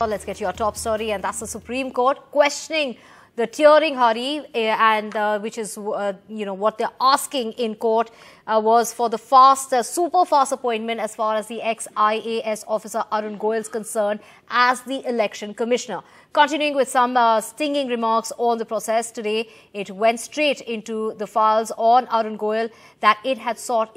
Let's get your top story, and that's the Supreme Court questioning the Turing hurry, eh, and uh, which is uh, you know what they're asking in court uh, was for the fast, uh, super fast appointment as far as the ex-IAS officer Arun Goel is concerned as the election commissioner. Continuing with some uh, stinging remarks on the process today, it went straight into the files on Arun Goel that it had sought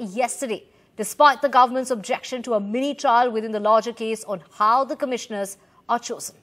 yesterday despite the government's objection to a mini trial within the larger case on how the commissioners are chosen.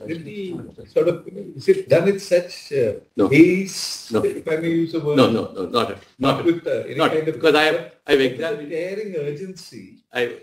Really, sort of, is it done with such uh, No. haste, No. if I may use a word? No, no, no, not, Not not, with uh, any not, kind of. because I have, I've With examined, Daring urgency I,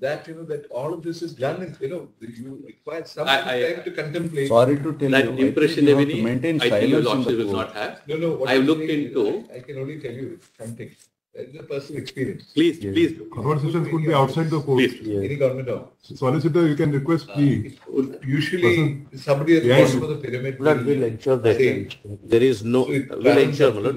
that, you know, that all of this is done, in, you know, you require some I- I- time to contemplate. Sorry to tell that you. I think impression, you have to maintain I think your silence in lordship the will not have. No, no. what I've looked into- I can only tell you something. It's a personal experience. Please, please, do. Conversations could be outside the court. please. Any government office. Solicitor, you can request uh, me. Usually, somebody at the Yeah, bottom you- the pyramid. Lord, will ensure that say, there is no, So it will ensure, up my to lord,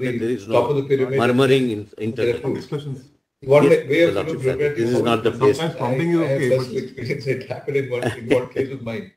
that the there is top of the no pyramid. murmuring in internet. Discussions. One Yes, way way of the you know, lordship said it. preventing This is not the all phase. Sometimes I- prompting is I have personal experience. It happened in one in one case of mine.